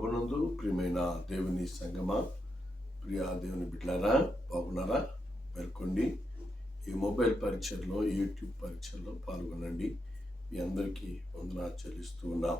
ప్రభునందు ప్రియమైన దేవుని సంగమా ప్రియ దేవుని బిడ్డారా బాగున్నారా? పేర్కొండి ఈ మొబైల్ పరీక్షల్లో యూట్యూబ్ పరీక్షల్లో పాల్గొనండి. మీ అందరికీ వందనా చెల్లిస్తూ ఉన్నాం.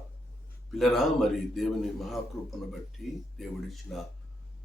పిల్లరా మరి దేవుని మహాకృపను బట్టి దేవుడిచ్చిన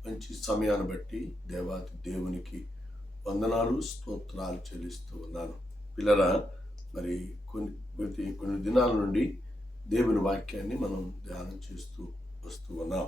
మంచి సమయాన్ని బట్టి దేవాతి దేవునికి వందనాలు స్తోత్రాలు చెల్లిస్తూ ఉన్నాను. పిల్లరా మరి కొన్ని కొన్ని కొన్ని దినాల నుండి దేవుని వాక్యాన్ని మనం ధ్యానం చేస్తూ వస్తూ ఉన్నాం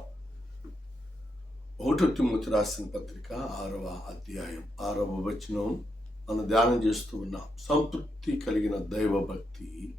ఒకటో తిమ్మతి రాసిన పత్రిక ఆరవ అధ్యాయం ఆరవ వచనం. మనం ధ్యానం చేస్తూ ఉన్నాం. సంతృప్తి కలిగిన దైవ భక్తి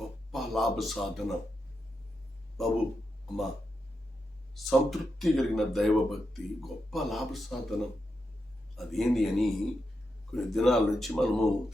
గొప్ప లాభ సాధనం. బాబు అమ్మ సంతృప్తి కలిగిన దైవ భక్తి గొప్ప లాభ సాధనం. అదేంది అని కొన్ని దినాల నుంచి మనము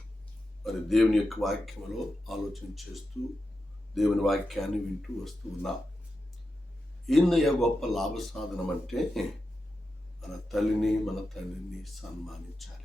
మరి దేవుని యొక్క వాక్యంలో ఆలోచన చేస్తూ దేవుని వాక్యాన్ని వింటూ వస్తూ ఉన్నాం. ఏందయ్యా గొప్ప లాభ సాధనం అంటే మన తల్లిని మన తండ్రిని సన్మానించాలి.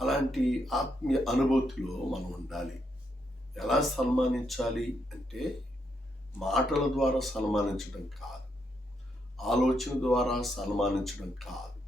అలాంటి ఆత్మీయ అనుభూతిలో మనం ఉండాలి. ఎలా సన్మానించాలి అంటే మాటల ద్వారా సన్మానించడం కాదు. ఆలోచన ద్వారా సన్మానించడం కాదు.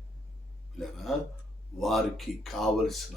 లేదా వారికి కావలసిన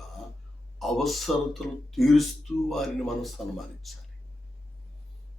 అవసరతలు తీరుస్తూ వారిని మనం సన్మానించాలి.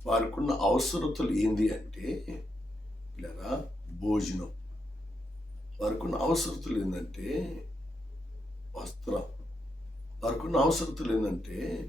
వారికున్న అవసరతలు ఏంది అంటే ఇలా భోజనం. వారికి ఉన్న అవసరతలు ఏంటంటే వస్త్రం. వారికి ఉన్న అవసరతలు ఏంటంటే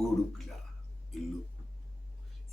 గూడు పిల్ల ఇల్లు.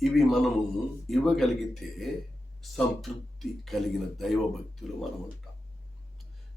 ఇవి మనము ఇవ్వగలిగితే సంతృప్తి కలిగిన దైవభక్తిలో మనం ఉంటాం.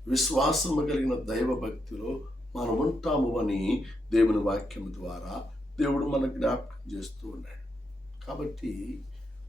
విశ్వాసము కలిగిన దైవభక్తులు మనం ఉంటాము అని దేవుని వాక్యం ద్వారా దేవుడు మన జ్ఞాపకం చేస్తూ ఉన్నాడు. కాబట్టి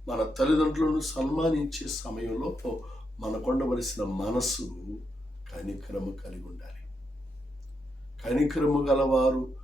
మన తల్లిదండ్రులను సన్మానించే సమయంలో మనకొండవలసిన మనసు కనికరము కలిగి ఉండాలి. కనికరము గలవారు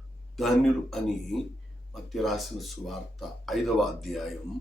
ధన్యులు అని మధ్య రాసిన సువార్త ఐదవ అధ్యాయం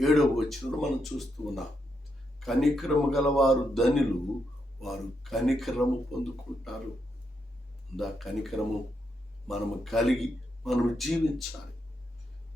ఏడవ వచ్చిన మనం చూస్తూ ఉన్నాం. కనికరము గలవారు ధనులు వారు కనికరము పొందుకుంటారు. ఉందా? కనికరము మనము కలిగి మనము జీవించాలి.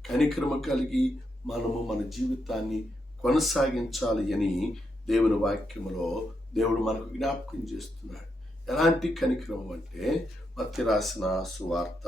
కనికరము కలిగి మనము మన జీవితాన్ని కొనసాగించాలి అని దేవుని వాక్యములో దేవుడు మనకు జ్ఞాపకం చేస్తున్నాడు. ఎలాంటి కనికరం అంటే మత్తి రాసిన సువార్త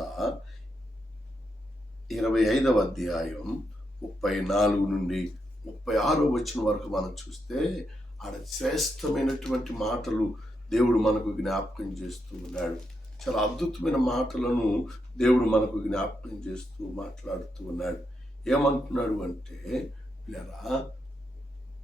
ఇరవై ఐదవ అధ్యాయం ముప్పై నాలుగు నుండి ముప్పై ఆరో వచ్చిన వరకు మనం చూస్తే ఆడ శ్రేష్టమైనటువంటి మాటలు దేవుడు మనకు జ్ఞాపకం చేస్తూ ఉన్నాడు. చాలా అద్భుతమైన మాటలను దేవుడు మనకు జ్ఞాపకం చేస్తూ మాట్లాడుతూ ఉన్నాడు. ఏమంటున్నాడు అంటే పిల్లరా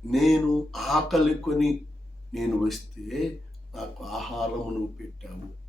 నేను ఆకలి కొని నేను వస్తే నాకు ఆహారము నువ్వు పెట్టావు.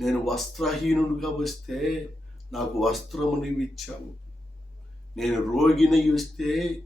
నేను వస్త్రహీనుడిగా వస్తే నాకు వస్త్రము నీవు ఇచ్చావు. నేను రోగిని వస్తే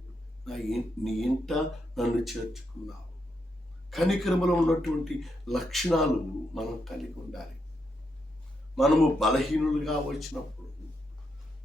నా నీ ఇంట నన్ను చేర్చుకున్నావు. కనికరములో ఉన్నటువంటి లక్షణాలు మనం కలిగి ఉండాలి. మనము బలహీనులుగా వచ్చినప్పుడు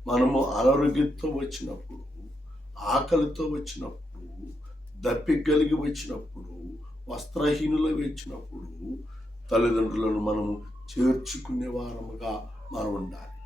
మనము అనారోగ్యంతో వచ్చినప్పుడు ఆకలితో వచ్చినప్పుడు దప్పిక కలిగి వచ్చినప్పుడు వస్త్రహీనులు వచ్చినప్పుడు తల్లిదండ్రులను మనము చేర్చుకునే వారముగా మనం ఉండాలి.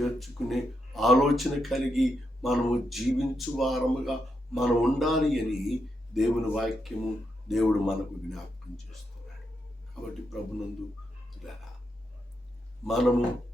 చేర్చుకునే ఆలోచన కలిగి మనము జీవించు వారముగా మనం ఉండాలి అని దేవుని వాక్యము దేవుడు మనకు జ్ఞాపకం చేస్తున్నాడు. కాబట్టి ప్రభునందు మనము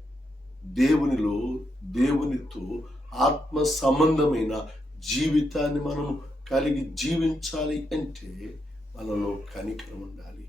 దేవునిలో దేవునితో ఆత్మ సంబంధమైన జీవితాన్ని మనము కలిగి జీవించాలి అంటే మనలో కనికరం ఉండాలి.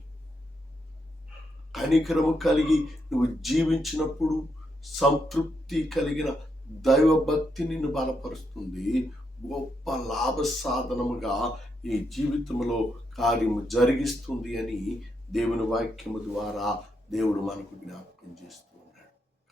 కనికరము కలిగి నువ్వు జీవించినప్పుడు సంతృప్తి కలిగిన దైవ భక్తి నిన్ను బలపరుస్తుంది. గొప్ప లాభ సాధనముగా ఈ జీవితంలో కార్యము జరిగిస్తుంది అని దేవుని వాక్యము ద్వారా దేవుడు మనకు జ్ఞాపకం చేస్తుంది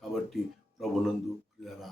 కాబట్టి ప్రభునందు ప్రియరా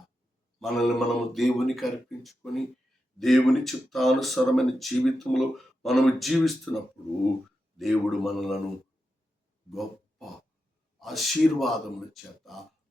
మనల్ని మనము దేవునికి అర్పించుకొని దేవుని చిత్తానుసరమైన జీవితంలో మనము జీవిస్తున్నప్పుడు దేవుడు మనలను గొప్ప ఆశీర్వాదముల చేత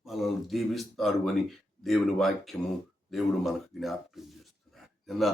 మనల్ని దీవిస్తాడు అని దేవుని వాక్యము దేవుడు మనకు జ్ఞాపకం చేస్తున్నాడు. నిన్న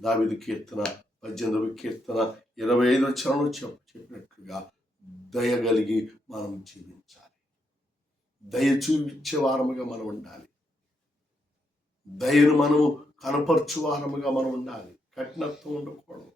దావిది కీర్తన పద్దెనిమిదవ కీర్తన ఇరవై ఐదవ చరణం చెప్ చెప్పినట్లుగా దయ కలిగి మనం జీవించాలి. దయ చూపించే వారముగా మనం ఉండాలి. దయను మనము కనపరచు వారముగా మనం ఉండాలి. కఠినత్వం ఉండకూడదు.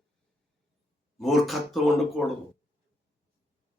మూర్ఖత్వం ఉండకూడదు.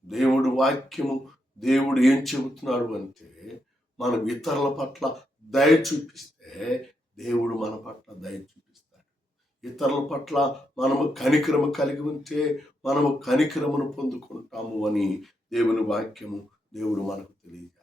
దేవుడు వాక్యము దేవుడు ఏం చెబుతున్నాడు అంటే మనం ఇతరుల పట్ల దయ చూపిస్తే దేవుడు మన పట్ల దయ చూపిస్తాడు. ఇతరుల పట్ల మనము కనికరము కలిగి ఉంటే మనము కనికరమును పొందుకుంటాము అని దేవుని వాక్యము దేవుడు మనకు తెలియజేస్తాడు.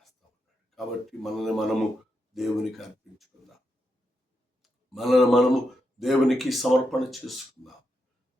కాబట్టి మనల్ని మనము దేవునికి అర్పించుకుందాం. మనల్ని మనము దేవునికి సమర్పణ చేసుకుందాం.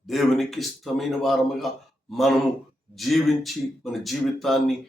దేవునికి ఇష్టమైన వారముగా మనము జీవించి మన జీవితాన్ని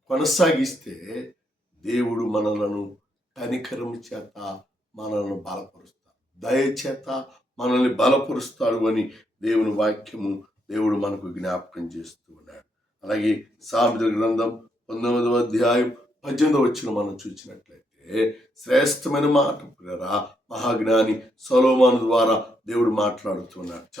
కొనసాగిస్తే దేవుడు మనలను కనికరం చేత మనలను బలపరుస్తాడు. దయచేత మనల్ని బలపరుస్తాడు అని దేవుని వాక్యము దేవుడు మనకు జ్ఞాపకం చేస్తూ ఉన్నాడు. అలాగే సామెత గ్రంథం పంతొమ్మిదవ అధ్యాయం పద్దెనిమిదవ వచ్చిన మనం చూసినట్లయితే శ్రేష్టమైన మాట ప్రియరా మహాజ్ఞాని సొలోమాను ద్వారా దేవుడు మాట్లాడుతున్నాడు.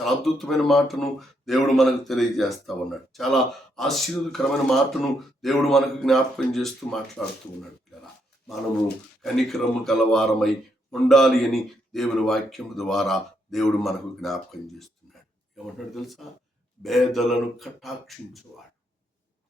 చాలా అద్భుతమైన మాటను దేవుడు మనకు తెలియజేస్తూ ఉన్నాడు. చాలా ఆశీర్వదకరమైన మాటను దేవుడు మనకు జ్ఞాపకం చేస్తూ మాట్లాడుతూ ఉన్నాడు ప్రియరా మనము కనికరము కలవారమై ఉండాలి అని దేవుని వాక్యం ద్వారా దేవుడు మనకు జ్ఞాపకం చేస్తున్నాడు. ఏమంటాడు తెలుసా? భేదలను కటాక్షించేవాడు.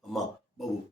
అమ్మా బాబు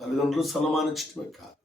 తల్లిదండ్రులు సన్మానించటమే కాదు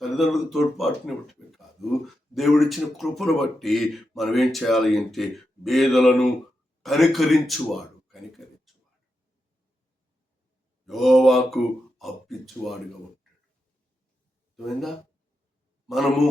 తల్లిదండ్రులకు తోడ్పాటునివ్వటమే కాదు దేవుడిచ్చిన కృపను బట్టి మనం ఏం చేయాలి అంటే బేదలను కనికరించువాడు కనికరించువాడు. యోవాకు అప్పించువాడుగా ఉంటాడు. అర్థమైందా? మనము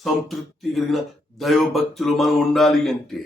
సంతృప్తి కలిగిన దైవభక్తులు మనం ఉండాలి అంటే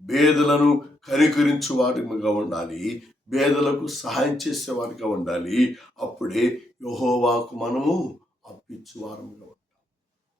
బేదలను కనికరించువాడిగా ఉండాలి బేదలకు సహాయం చేసేవారిగా ఉండాలి. అప్పుడే యహోవాకు మనము అప్పించువారముగా ఉంటాం.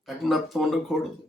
కఠినత్వం ఉండకూడదు.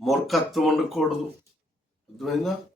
మూర్ఖత్వం ఉండకూడదు. అర్థమైందా?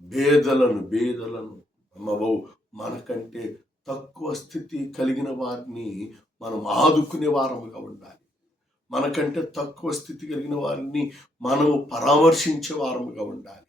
బేదలను బేదలను అమ్మబావు మనకంటే తక్కువ స్థితి కలిగిన వారిని మనం ఆదుకునే వారముగా ఉండాలి. మనకంటే తక్కువ స్థితి కలిగిన వారిని మనము పరామర్శించే వారముగా ఉండాలి.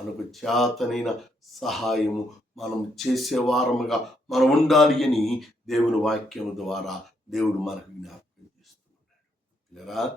మనకు చేతనైన సహాయము మనం చేసే వారముగా మనం ఉండాలి అని దేవుని వాక్యం ద్వారా దేవుడు మనకు జ్ఞాపకం చేస్తున్నాడు.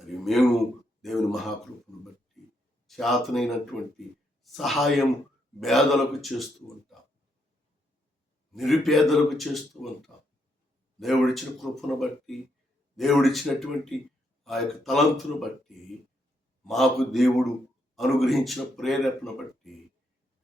మరి మేము దేవుని మహాకృపను బట్టి చేతనైనటువంటి సహాయం పేదలకు చేస్తూ ఉంటాం. నిరుపేదలకు చేస్తూ ఉంటాం. దేవుడిచ్చిన కృపను బట్టి దేవుడిచ్చినటువంటి ఆ యొక్క తలంతును బట్టి మాకు దేవుడు అనుగ్రహించిన ప్రేరేపణ బట్టి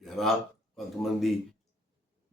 ఎలా కొంతమంది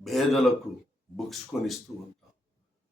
భేదలకు బుక్స్ కొనిస్తూ ఉంటాం.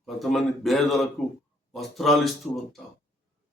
కొంతమంది భేదలకు వస్త్రాలు ఇస్తూ ఉంటాం.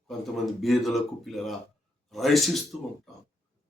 కొంతమంది బీదలకు పిల్లరా రైస్ ఇస్తూ ఉంటాం.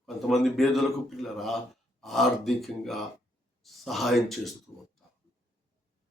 కొంతమంది బీదలకు పిల్లరా ఆర్థికంగా సహాయం చేస్తూ ఉంటాం.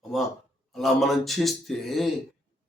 అమ్మా అలా మనం చేస్తే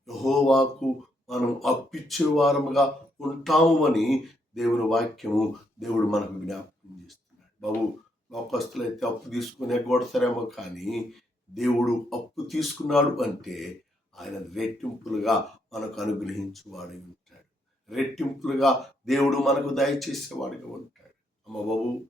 యహోవాకు మనం అప్పిచ్చే వారముగా ఉంటాము అని దేవుని వాక్యము దేవుడు మనకు జ్ఞాపకం చేస్తున్నాడు. బాబు లోకస్తులైతే అప్పు తీసుకుని ఎగ్గొడతారేమో కానీ దేవుడు అప్పు తీసుకున్నాడు అంటే ఆయన రెట్టింపులుగా మనకు అనుగ్రహించేవాడై ఉంటాడు. రెట్టింపులుగా దేవుడు మనకు దయచేసేవాడిగా ఉంటాడు. అమ్మ బాబు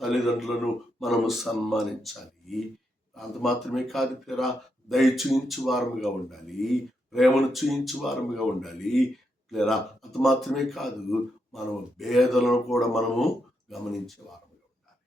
తల్లిదండ్రులను మనము సన్మానించాలి. అంత మాత్రమే కాదు పిల్లరా దయ చూయించు వారముగా ఉండాలి. ప్రేమను చూయించు వారముగా ఉండాలి. లేదా అంత మాత్రమే కాదు మనం భేదలను కూడా మనము గమనించే వారముగా ఉండాలి.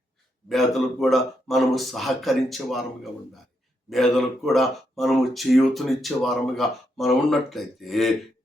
భేదలకు కూడా మనము సహకరించే వారముగా ఉండాలి. భేదలకు కూడా మనము చేయూతనిచ్చే వారముగా మనం ఉన్నట్లయితే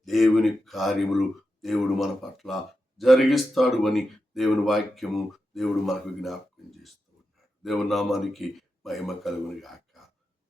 దేవుని కార్యములు దేవుడు మన పట్ల జరిగిస్తాడు అని దేవుని వాక్యము దేవుడు మనకు జ్ఞాపకం చేస్తూ ఉన్నాడు. దేవుని నామానికి మహిమ కలుగును గాక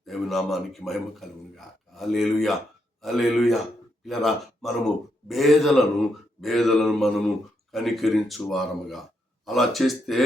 దేవుని నామానికి మహిమ కలుగును గాక అలేలుయా అలేలుయా ఇలా మనము బేదలను బేదలను మనము కనికరించు వారముగా. అలా చేస్తే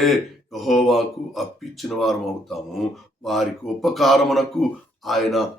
యహోవాకు అప్పిచ్చిన వారం అవుతాము. వారికి ఉపకారమునకు ఆయన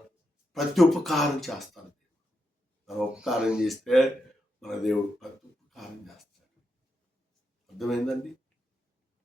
ప్రతి ఉపకారం చేస్తాడు మనం ఉపకారం చేస్తే మన దేవుడు ప్రతి ఉపకారం చేస్తాడు. అర్థమైందండి?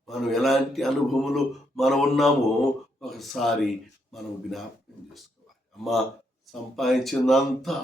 మనం ఎలాంటి అనుభవములు మనం ఉన్నామో ఒకసారి మనం జ్ఞాపకం చేసుకోవాలి. అమ్మ సంపాదించిందంతా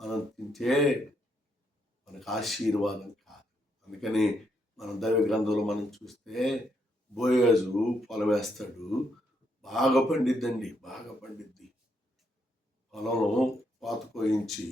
మనం తింటే మనకు ఆశీర్వాదం కాదు. అందుకని మన దైవ గ్రంథంలో మనం చూస్తే బోయోజు పొలం వేస్తాడు. బాగా పండిద్దండి బాగా పండిద్ది. పొలంలో పాత కోయించి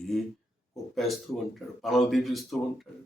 కుప్పేస్తూ ఉంటాడు పనులు తీపిస్తూ ఉంటాడు.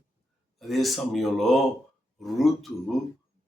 అదే సమయంలో ఋతు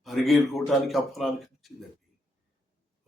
పరిగెరుకోవడానికి ఆ పొలానికి వచ్చిందండి.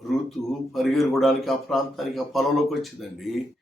ఋతు పరిగెరుకోవడానికి ఆ ప్రాంతానికి ఆ పొలంలోకి వచ్చిందండి.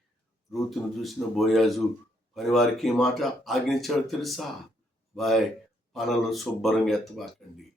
రూతును చూసిన బోయాజు పనివారికి ఈ మాట ఆజ్ఞించాడు తెలుసా? బాయ్ పనులు శుభ్రంగా ఎత్తబాకండి.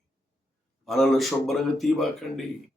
పనులు శుభ్రంగా తీబాకండి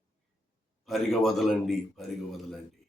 పరిగ వదలండి పరిగ వదలండి.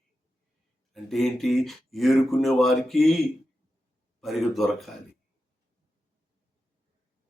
అంటే ఏంటి? ఏరుకునే వారికి పరిగ దొరకాలి.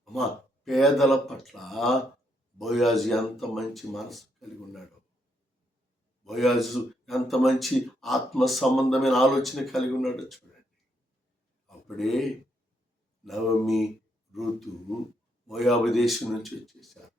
అమ్మా పేదల పట్ల బోయాజు ఎంత మంచి మనసు కలిగి ఉన్నాడు. బోయాజు ఎంత మంచి ఆత్మ సంబంధమైన ఆలోచన కలిగి ఉన్నాడో చూడండి. అప్పుడే నవమి ఋతు మోయాబు దేశం నుంచి వచ్చేసారు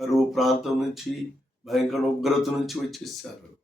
కరువు ప్రాంతం నుంచి భయంకర ఉగ్రత నుంచి వచ్చేసారు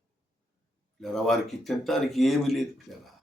పిల్లరా వారికి తినటానికి ఏమీ లేదు పిల్లరా.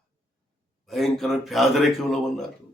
భయంకర పేదరికంలో ఉన్నారు.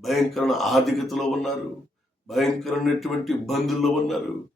భయంకర ఆర్థికతలో ఉన్నారు. భయంకరమైనటువంటి ఇబ్బందుల్లో ఉన్నారు.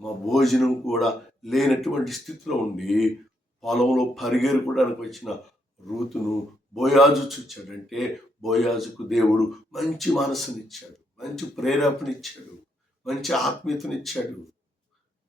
మా భోజనం కూడా లేనటువంటి స్థితిలో ఉండి పొలంలో పరిగెరుకోవడానికి వచ్చిన రూతును బోయాజు చూచాడంటే బోయాజుకు దేవుడు మంచి మనసునిచ్చాడు మంచి ప్రేరేపణిచ్చాడు మంచి ఆత్మీయతనిచ్చాడు.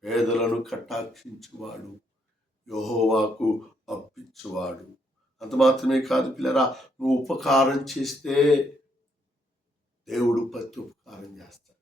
పేదలను కటాక్షించువాడు యహోవాకు అప్పించువాడు అంత మాత్రమే కాదు పిల్లరా నువ్వు ఉపకారం చేస్తే దేవుడు ప్రతి ఉపకారం చేస్తాడు.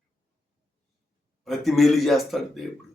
ప్రతి మేలు చేస్తాడు దేవుడు.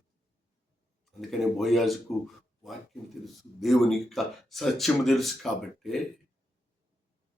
అందుకనే బోయాజుకు వాక్యం తెలుసు దేవునికి సత్యం తెలుసు కాబట్టే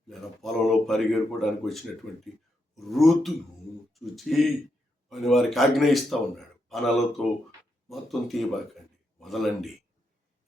నేను పొలంలో పరిగెరుకోవడానికి వచ్చినటువంటి రూతును చూచి పని వారికి ఆజ్ఞయిస్తూ ఉన్నాడు. పనలతో మొత్తం తీయబాకండి వదలండి.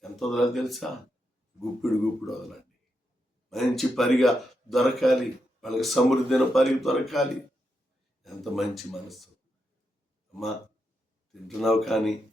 ఎంత వదలాలి తెలుసా? గుప్పిడు గుప్పిడు వదలండి. మంచి పరిగా దొరకాలి వాళ్ళకి సమృద్ధైన పరిగి దొరకాలి. ఎంత మంచి మనసు. అమ్మా తింటున్నావు కానీ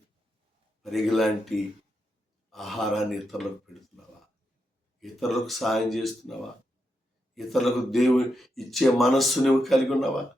పరిగిలాంటి ఆహారాన్ని ఇతరులకు పెడుతున్నావా? ఇతరులకు సాయం చేస్తున్నావా? ఇతరులకు దేవు ఇచ్చే మనస్సు నువ్వు కలిగి ఉన్నావా?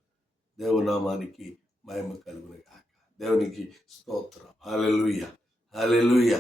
దేవునామానికి మహిమ కలుగును కాక దేవునికి స్తోత్రం. హాలెలుయ్య హాలెలుయ్య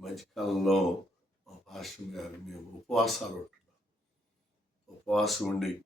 మధ్యకాలంలో మా పాస్టర్ గారు మేము ఉపవాసాలు ఉంటున్నాం. ఉపవాసం ఉండి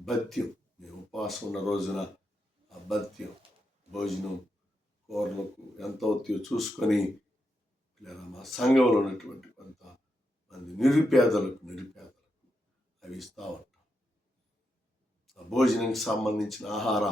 భత్యం మేము ఉపవాసం ఉన్న రోజున ఆ భత్యం భోజనం కోరలకు ఎంత అవుతాయో చూసుకొని లేదా మా సంఘంలో ఉన్నటువంటి కొంత మంది నిరుపేదలకు నిరుపేదలకు అవి ఇస్తూ ఉంటాం. ఆ భోజనానికి సంబంధించిన ఆహార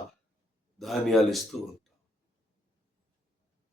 ధాన్యాలు ఇస్తూ ఉంటాం.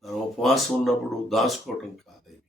మనం ఉపవాసం ఉన్నప్పుడు దాచుకోవటం కాదు అవి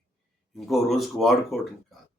ఇంకో రోజుకు వాడుకోవటం కాదు.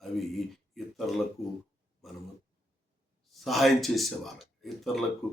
అవి ఇతరులకు మనము సహాయం చేసేవారు ఇతరులకు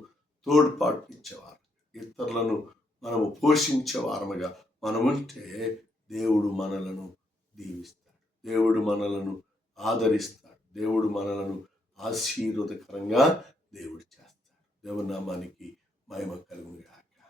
తోడ్పాటు ఇచ్చేవారు ఇతరులను మనము పోషించేవారముగా మనముంటే దేవుడు మనలను దీవిస్తాడు. దేవుడు మనలను ఆదరిస్తాడు. దేవుడు మనలను ఆశీర్వదకరంగా దేవుడు చేస్తాడు. దేవుని నామానికి మహిమ కలుగును గాక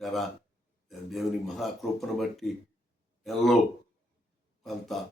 సరా దేవుని మహాకృపను బట్టి ఎల్లో కొంత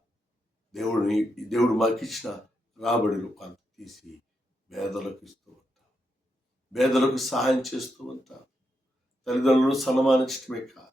దేవుడిని దేవుడు మాకు ఇచ్చిన రాబడిలో కొంత తీసి పేదలకు ఇస్తూ ఉంటాం. పేదలకు సహాయం చేస్తూ ఉంటాం. తల్లిదండ్రులను సన్మానించడమే కాదు.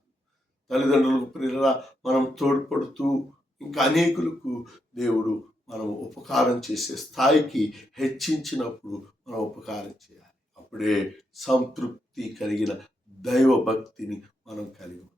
తల్లిదండ్రులకు ప్రియుల మనం తోడ్పడుతూ ఇంకా అనేకులకు దేవుడు మనం ఉపకారం చేసే స్థాయికి హెచ్చించినప్పుడు మనం ఉపకారం చేయాలి. అప్పుడే సంతృప్తి కలిగిన దైవ భక్తిని మనం కలిగి ఉంటాం.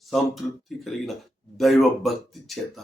సంతృప్తి కలిగిన దైవ భక్తి చేత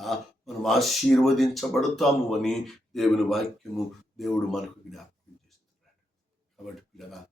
మనం ఆశీర్వదించబడతాము అని దేవుని వాక్యము దేవుడు మనకు జ్ఞాపకం చేస్తున్నాడు. కాబట్టి పిల్లగా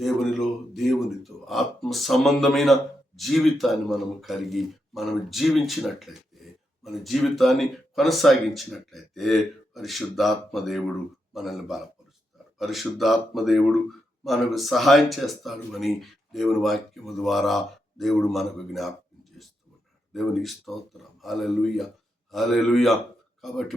దేవునిలో దేవునితో ఆత్మ సంబంధమైన జీవితాన్ని మనము కలిగి మనం జీవించినట్లయితే మన జీవితాన్ని కొనసాగించినట్లయితే పరిశుద్ధాత్మ దేవుడు మనల్ని బలపరుస్తాడు. పరిశుద్ధాత్మ దేవుడు మనకు సహాయం చేస్తాడు అని దేవుని వాక్యము ద్వారా దేవుడు మనకు జ్ఞాపకం చేస్తూ ఉన్నాడు. దేవునికి స్తోత్రం. హాలెలుయ్య హాలెలుయ్య కాబట్టి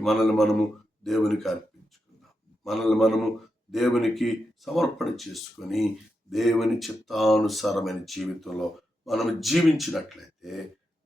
మనల్ని మనము దేవునికి అర్పించుకుందాం. మనల్ని మనము దేవునికి సమర్పణ చేసుకొని దేవుని చిత్తానుసారమైన జీవితంలో మనం జీవించినట్లయితే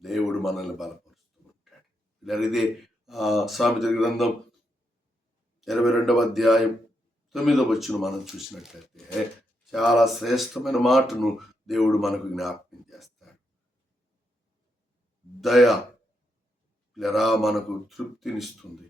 దేవుడు మనల్ని బలపరుస్తూ ఉంటాడు. ఇది సామెత గ్రంథం ఇరవై రెండవ అధ్యాయం తొమ్మిదవ వచ్చిన మనం చూసినట్లయితే చాలా శ్రేష్టమైన మాటను దేవుడు మనకు జ్ఞాపకం చేస్తాడు. దయ ఇలా మనకు తృప్తినిస్తుంది.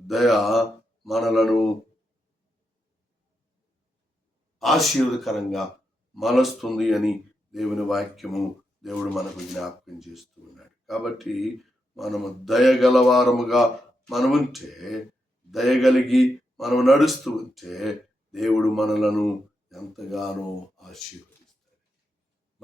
దయ మనలను ఆశీర్వదకరంగా మలస్తుంది అని దేవుని వాక్యము దేవుడు మనకు జ్ఞాపకం చేస్తూ ఉన్నాడు. కాబట్టి మనము దయగలవారముగా మనముంటే దయగలిగి మనం నడుస్తూ ఉంటే దేవుడు మనలను ఎంతగానో ఆశీర్వదిస్తాడు.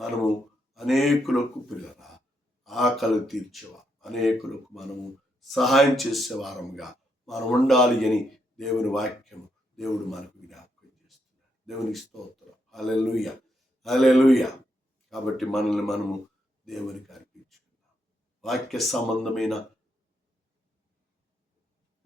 మనము అనేకులకు పిల్లల ఆకలి తీర్చేవారు. అనేకులకు మనము సహాయం చేసేవారముగా మనం ఉండాలి అని దేవుని వాక్యము దేవుడు మనకు జ్ఞాపకం దేవునికి స్తోత్రం. అలెలుయ అలెలుయ కాబట్టి మనల్ని మనము దేవునికి అర్పించుకున్నాం వాక్య సంబంధమైన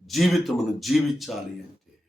జీవితమును జీవించాలి అంటే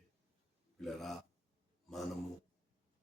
పిల్లరా మనము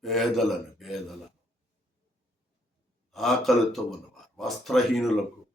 పేదలను పేదలను ఆకలితో ఉన్నవారు వస్త్రహీనులకు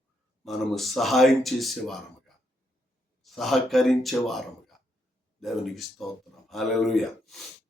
మనము సహాయం చేసే వారముగా సహకరించే వారముగా దేవునికి స్తోత్రం. అలెలుయ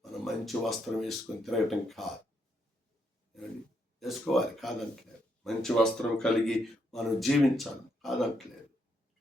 మనం మంచి వస్త్రం వేసుకొని తిరగటం కాదు. వేసుకోవాలి కాదంటలేదు మంచి వస్త్రం కలిగి మనం జీవించాలి కాదంటలేదు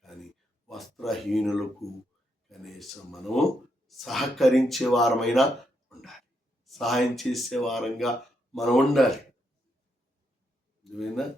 కానీ వస్త్రహీనులకు కనీసం మనము సహకరించే వారమైనా ఉండాలి. సహాయం చేసే వారంగా మనం ఉండాలి. నిజమేనా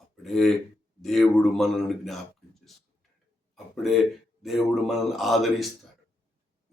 అప్పుడే దేవుడు మనల్ని జ్ఞాపకం చేసుకుంటాడు. అప్పుడే దేవుడు మనల్ని ఆదరిస్తాడు.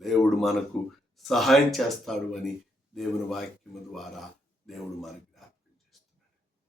దేవుడు మనకు సహాయం చేస్తాడు అని దేవుని వాక్యము ద్వారా దేవుడు మనకు జ్ఞాపకం చేస్తున్నాడు.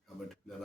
కాబట్టి పిల్లల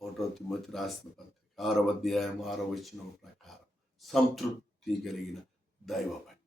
ఒకటో తిమ్మతి రాసిన పత్రిక ఆరవ అధ్యాయం ఆరవ వచ్చిన ప్రకారం సంతృప్తి కలిగిన దైవ భక్తి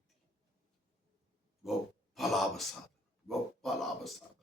గొప్ప లాభసాధన గొప్ప లాభసాధన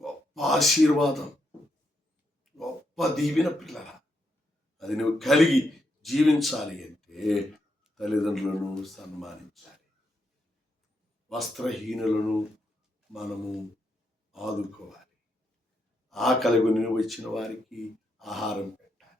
గొప్ప ఆశీర్వాదం గొప్ప దీవిన పిల్లల అది నువ్వు కలిగి జీవించాలి అంటే తల్లిదండ్రులను సన్మానించాలి. వస్త్రహీనులను మనము ఆదుకోవాలి. ఆకలి గుని వచ్చిన వారికి ఆహారం పెట్టాలి.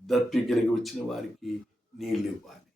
దప్పి కలిగి వచ్చిన వారికి నీళ్ళు ఇవ్వాలి.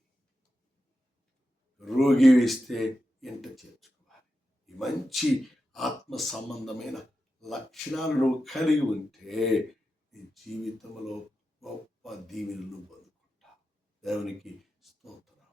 రోగి ఇస్తే ఇంట చేర్చుకోవాలి. ఈ మంచి ఆత్మ సంబంధమైన లక్షణాలు నువ్వు కలిగి ఉంటే నీ జీవితంలో గొప్ప దీవెనలు పొందుకుంటావు దేవునికి స్తోత్రం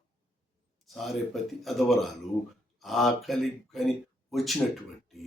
సారేపతి అదవరాలు ఆకలి కని వచ్చినటువంటి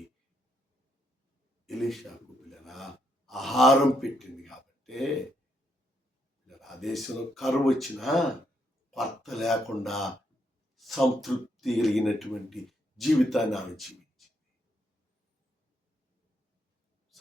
ఎలీషాకు పిల్లల ఆహారం పెట్టింది కాబట్టి ఆ దేశంలో కరువు వచ్చినా కొత్త లేకుండా సంతృప్తి కలిగినటువంటి జీవితాన్ని ఆమె జీవించింది.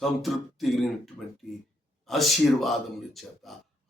సంతృప్తి కలిగినటువంటి ఆశీర్వాదముల చేత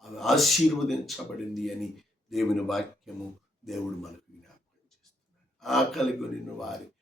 ఆమె ఆశీర్వదించబడింది అని దేవుని వాక్యము దేవుడు మనకు జ్ఞాపకం చేస్తున్నాడు. ఆకలి కొనిన వారి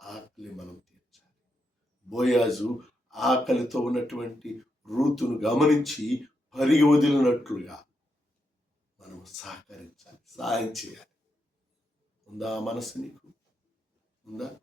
ఆకలి మనం తీర్చాలి. బోయాజు ఆకలితో ఉన్నటువంటి రూతును గమనించి పరిగి వదిలినట్లుగా మనం సహకరించాలి సహాయం చేయాలి. ఉందా ఆ మనసు నీకు? ఉందా?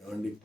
ఏమండి?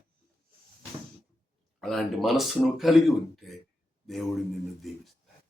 అలాంటి మనస్సును కలిగి ఉంటే దేవుడు నిన్ను దీవిస్తాడు.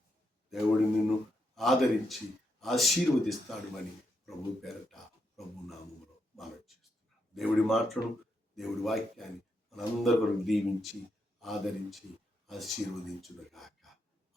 దేవుడు నిన్ను ఆదరించి ఆశీర్వదిస్తాడు అని ప్రభు పేరట ప్రభు నామంలో మనం చేస్తున్నాడు దేవుడి మాటలు దేవుడి వాక్యాన్ని మనందరూ దీవించి ఆదరించి ఆశీర్వదించుగాక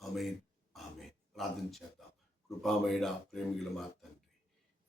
ఆమె ఆమె ప్రార్థన చేద్దాం. కృపామయుడ ప్రేమికుల మా తండ్రి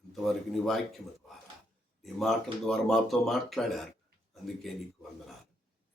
ఇంతవరకు నీ వాక్యము ద్వారా నీ మాటల ద్వారా మాతో మాట్లాడారు. అందుకే నీకు వందనాలు.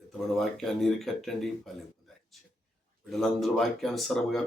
ఇతమైన వాక్యాన్ని నీరు కట్టండి ఫలింపు దాయించండి వీళ్ళందరూ వాక్యానుసరముగా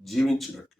జీవించినట్టు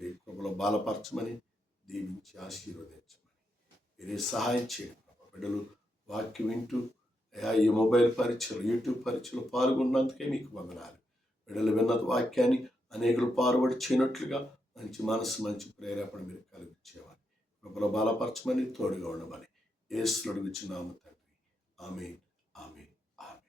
మీరే కృపలో బాలపరచమని దీవించి ఆశీర్వదించమని. మీరే సహాయం చేయండి బిడ్డలు వాక్యం వింటూ అయా ఈ మొబైల్ పరీక్షలు యూట్యూబ్ పరీక్షలు పాల్గొన్నందుకే మీకు వందనాలు. బిడ్డలు విన్న వాక్యాన్ని అనేకులు పాల్పడి చేయనట్లుగా మంచి మనసు మంచి ప్రేరేపణ మీరు కలిగించేవారు. కృపలో బలపరచమని తోడుగా ఉండమని. ఏసులుడు అడుగుచున్నాము తండ్రి. ఆమె ఆమె ఆమె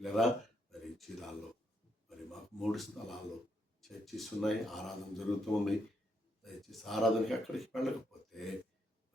ఇలా మరి చీరాల్లో మరి మాకు మూడు స్థలాల్లో చర్చిస్ ఉన్నాయి. ఆరాధన జరుగుతుంది దయచేసి ఆరాధనకి అక్కడికి వెళ్ళకపోతే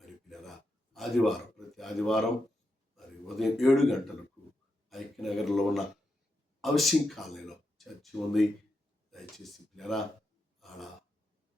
మరి పిల్లరా ఆదివారం ప్రతి ఆదివారం మరి ఉదయం ఏడు గంటలకు ఐక్యనగర్లో ఉన్న హౌసింగ్ కాలనీలో చర్చి ఉంది. దయచేసి పిల్లరా ఆడ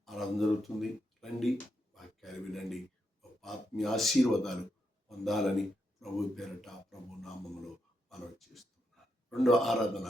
ఆరాధన జరుగుతుంది. రండి వాక్యాలు వినండి. గొప్ప ఆత్మీయ ఆశీర్వాదాలు పొందాలని ప్రభు పేరట ప్రభు నామంలో మనం చేస్తున్నాం. రెండో ఆరాధన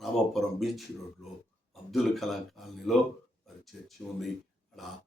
రామాపురం బీచ్ రోడ్లో అబ్దుల్ కలాం కాలనీలో వారి చర్చి ఉంది. అక్కడ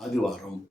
ఆదివారం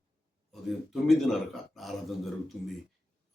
ఉదయం తొమ్మిదిన్నరకు ఆరాధన జరుగుతుంది.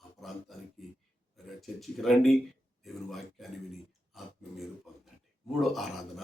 ఆ ప్రాంతానికి మరి ఆ చర్చికి రండి. దేవుని వాక్యాన్ని విని ఆత్మ మీరు పొందండి. మూడో ఆరాధన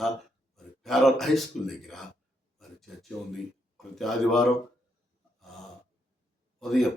మరి పేరల్ హై స్కూల్ దగ్గర మరి చర్చ ఉంది. ప్రతి ఆదివారం ఉదయం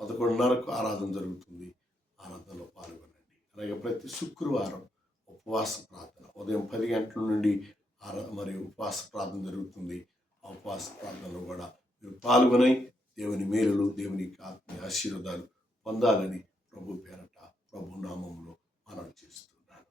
పదకొండున్నరకు ఆరాధన జరుగుతుంది. ఆరాధనలో పాల్గొనండి. అలాగే ప్రతి శుక్రవారం ఉపవాస ప్రార్థన ఉదయం పది గంటల నుండి మరి ఉపవాస ప్రార్థన జరుగుతుంది. ఆ ఉపవాస ప్రార్థనలో కూడా మీరు పాల్గొని దేవుని మేలులు దేవుని ఆత్మీయ ఆశీర్వాదాలు పొందాలని ప్రభు పేరట ప్రభు నామంలో మనం చేస్తున్నాను.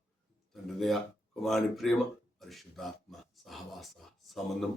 తండ్రిదయ కుమారుని ప్రేమ పరిశుద్ధాత్మ సహవాస సంబంధం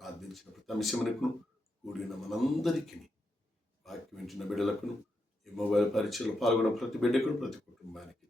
ప్రార్థించిన ప్రతి అంశమునకును కూడిన మనందరికీ వాక్యం వింటున్న బిడ్డలకును ఈ మొబైల్ పరీక్షలో పాల్గొన్న ప్రతి బిడ్డకును ప్రతి కుటుంబానికి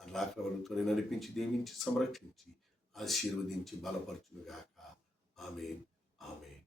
రాకవలతో నడిపించి దీవించి సంరక్షించి ఆశీర్వదించి బలపరచునుగాక. ఆమె ఆమె